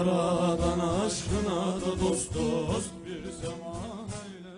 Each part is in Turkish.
Yaradan aşkına da dost dost bir zaman eyle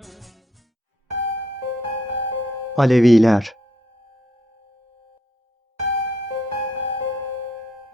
Aleviler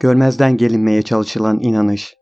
Görmezden gelinmeye çalışılan inanış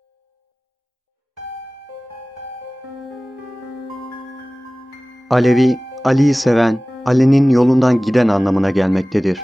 Alevi, Ali'yi seven, Ali'nin yolundan giden anlamına gelmektedir.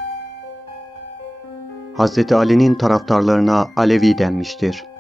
Hz. Ali'nin taraftarlarına Alevi denmiştir.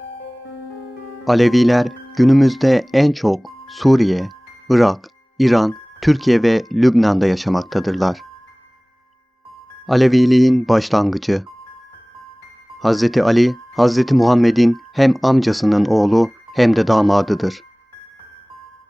Aleviler günümüzde en çok Suriye, Irak, İran, Türkiye ve Lübnan'da yaşamaktadırlar. Aleviliğin başlangıcı Hz. Ali, Hz. Muhammed'in hem amcasının oğlu hem de damadıdır.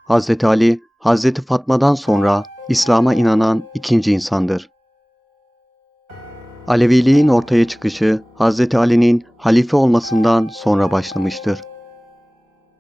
Hz. Ali, Hz. Fatma'dan sonra İslam'a inanan ikinci insandır. Aleviliğin ortaya çıkışı Hz. Ali'nin halife olmasından sonra başlamıştır.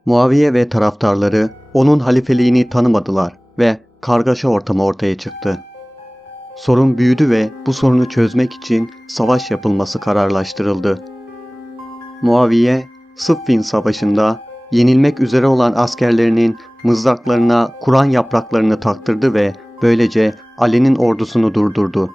Muaviye ve taraftarları onun halifeliğini tanımadılar ve kargaşa ortamı ortaya çıktı. Sorun büyüdü ve bu sorunu çözmek için savaş yapılması kararlaştırıldı. Muaviye, Sıffin Savaşı'nda yenilmek üzere olan askerlerinin mızraklarına Kur'an yapraklarını taktırdı ve böylece Ali'nin ordusunu durdurdu.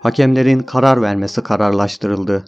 Hakemlerin karar vermesi kararlaştırıldı.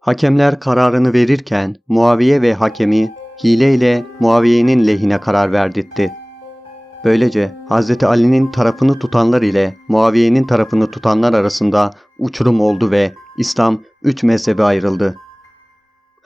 Hakemler kararını verirken Muaviye ve hakemi hileyle Muaviye'nin lehine karar verdirtti. Böylece Hz. Ali'nin tarafını tutanlar ile Muaviye'nin tarafını tutanlar arasında uçurum oldu ve İslam üç mezhebe ayrıldı.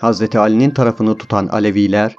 Hz. Ali'nin tarafını tutan Aleviler,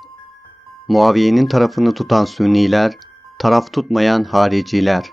Muaviye'nin tarafını tutan Sünniler, taraf tutmayan hariciler.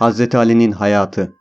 Hz. Ali'nin hayatı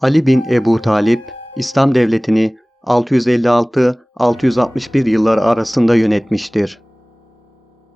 Ali bin Ebu Talip, İslam devletini 656-661 yılları arasında yönetmiştir.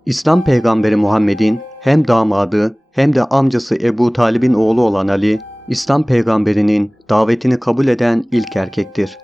İslam peygamberi Muhammed'in hem damadı hem de amcası Ebu Talib'in oğlu olan Ali, İslam peygamberinin davetini kabul eden ilk erkektir.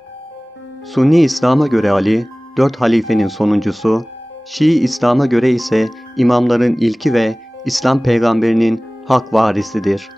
Sunni İslam'a göre Ali, dört halifenin sonuncusu, Şii İslam'a göre ise imamların ilki ve İslam peygamberinin hak varisidir.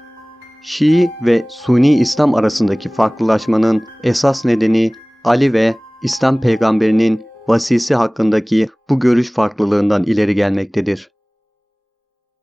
Şii ve Suni İslam arasındaki farklılaşmanın esas nedeni Ali ve İslam peygamberinin vasisi hakkındaki bu görüş farklılığından ileri gelmektedir.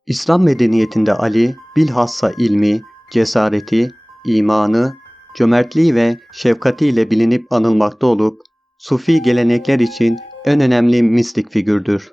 İslam medeniyetinde Ali bilhassa ilmi, cesareti, imanı, cömertliği ve şefkatiyle bilinip anılmakta olup Sufi gelenekler için en önemli mistik figürdür.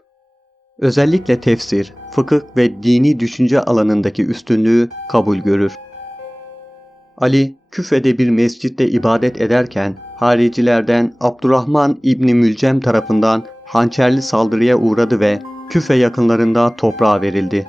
Özellikle tefsir, fıkıh ve dini düşünce alanındaki üstünlüğü kabul görür. Ali, Küfe'de bir mescitte ibadet ederken haricilerden Abdurrahman İbni Mülcem tarafından hançerli saldırıya uğradı ve Küfe yakınlarında toprağa verildi.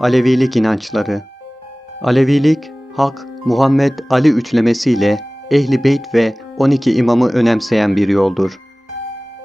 Alevilik inançları Alevilik, Hak, Muhammed Ali üçlemesiyle Ehli Beyt ve 12 imamı önemseyen bir yoldur.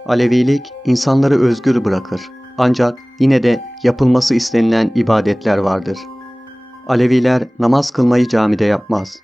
Alevilik insanları özgür bırakır. Ancak yine de yapılması istenilen ibadetler vardır. Aleviler namaz kılmayı camide yapmaz.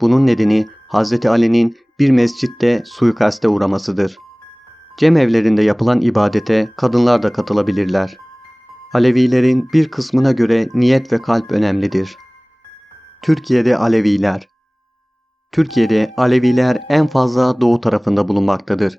Bunun nedeni Hz. Ali'nin bir mescitte suikaste uğramasıdır. Cem evlerinde yapılan ibadete kadınlar da katılabilirler. Alevilerin bir kısmına göre niyet ve kalp önemlidir. Türkiye'de Aleviler Türkiye'de Aleviler en fazla doğu tarafında bulunmaktadır.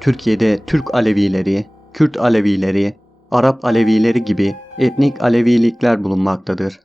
Türkiye'de Türk Alevileri, Kürt Alevileri, Arap Alevileri gibi etnik Alevilikler bulunmaktadır.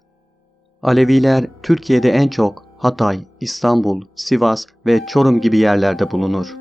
Aleviler Türkiye'de en çok Hatay, İstanbul, Sivas ve Çorum gibi yerlerde bulunur.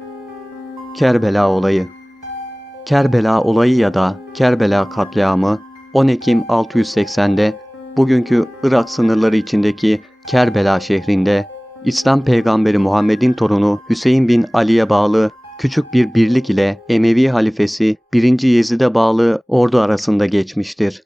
Kerbela olayı Kerbela olayı ya da Kerbela katliamı 10 Ekim 680'de bugünkü Irak sınırları içindeki Kerbela şehrinde İslam peygamberi Muhammed'in torunu Hüseyin bin Ali'ye bağlı küçük bir birlik ile Emevi halifesi 1. Yezid'e bağlı ordu arasında geçmiştir.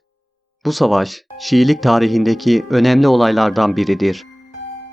Bu savaş Şiilik tarihindeki önemli olaylardan biridir.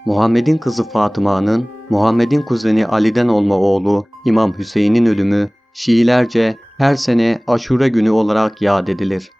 Muhammed'in kızı Fatıma'nın Muhammed'in kuzeni Ali'den olma oğlu İmam Hüseyin'in ölümü Şiilerce her sene Aşure günü olarak yad edilir.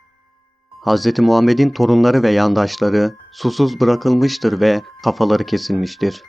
Hz. Muhammed'in torunları ve yandaşları susuz bırakılmıştır ve kafaları kesilmiştir.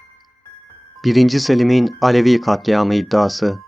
1. Selim'in Alevi katliamı iddiası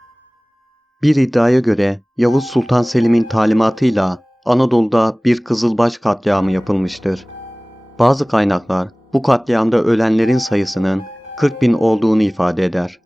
Bir iddiaya göre Yavuz Sultan Selim'in talimatıyla Anadolu'da bir Kızılbaş katliamı yapılmıştır. Bazı kaynaklar bu katliamda ölenlerin sayısının 40 bin olduğunu ifade eder.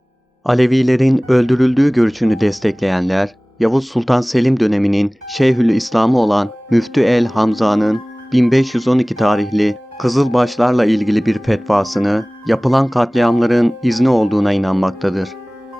Alevilerin öldürüldüğü görüşünü destekleyenler, Yavuz Sultan Selim döneminin Şeyhül İslamı olan Müftü el Hamza'nın 1512 tarihli Kızılbaşlarla ilgili bir fetvasını yapılan katliamların izni olduğuna inanmaktadır.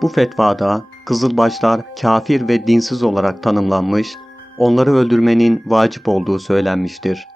Bu fetvada Kızılbaşlar kafir ve dinsiz olarak tanımlanmış, onları öldürmenin vacip olduğu söylenmiştir.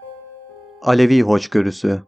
Alevi hoşgörüsü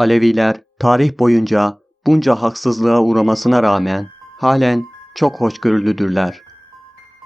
Aleviler tarih boyunca bunca haksızlığa uğramasına rağmen halen çok hoşgörülüdürler.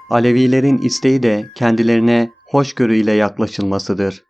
Alevilerin isteği de kendilerine hoşgörüyle yaklaşılmasıdır.